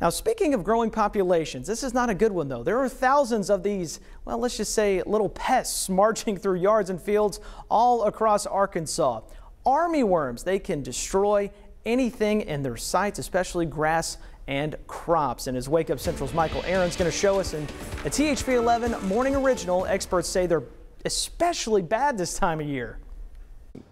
Now, speaking of growing populations, this is not a good one though. There are thousands of these, well, let's just say little pests marching through yards and fields all across Arkansas. Army worms, they can destroy anything in their sights, especially grass and crops. And as Wake Up Central's Michael Aaron's going to show us in a THV 11 morning original, experts say they're especially bad this time of year.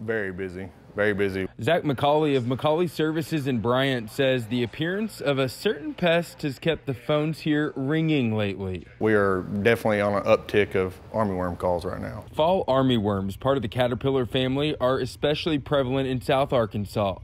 Very busy, very busy. Zach McCauley of McCauley Services in Bryant says the appearance of a certain pest has kept the phones here ringing lately. We are definitely on an uptick of armyworm calls right now. Fall armyworms, part of the caterpillar family, are especially prevalent in South Arkansas.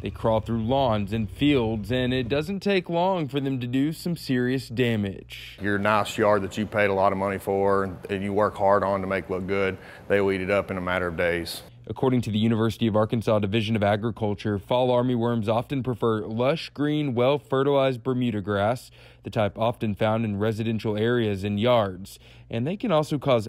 They crawl through lawns and fields, and it doesn't take long for them to do some serious damage. Your nice yard that you paid a lot of money for and you work hard on to make look good, they will eat it up in a matter of days. According to the University of Arkansas Division of Agriculture, fall armyworms often prefer lush green, well fertilized Bermuda grass, the type often found in residential areas and yards. And they can also cause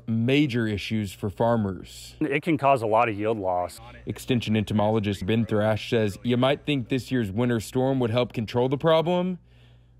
major issues for farmers. It can cause a lot of yield loss. Extension entomologist Ben Thrash says you might think this year's winter storm would help control the problem.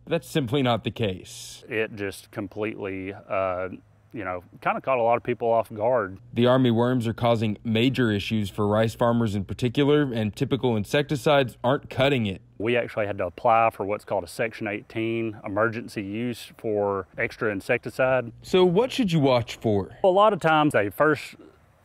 But that's simply not the case. It just completely uh, you know, kind of caught a lot of people off guard. The army worms are causing major issues for rice farmers in particular, and typical insecticides aren't cutting it. We actually had to apply for what's called a Section 18 emergency use for extra insecticide. So, what should you watch for? Well, a lot of times they first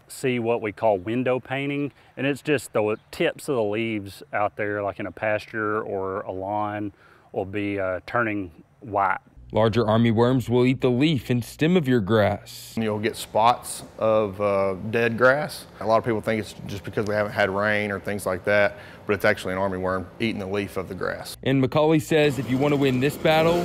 see what we call window painting, and it's just the tips of the leaves out there, like in a pasture or a lawn, will be uh, turning white. Larger army worms will eat the leaf and stem of your grass. You'll get spots of uh, dead grass. A lot of people think it's just because we haven't had rain or things like that, but it's actually an army worm eating the leaf of the grass. And McCauley says if you want to win this battle,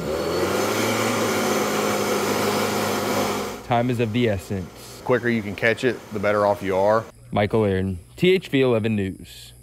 time is of the essence. The quicker you can catch it, the better off you are. Michael Aaron, THV 11 News.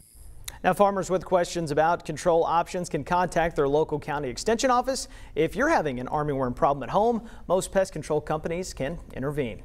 Now, farmers with questions about control options can contact their local county extension office. If you're having an armyworm problem at home, most pest control companies can intervene.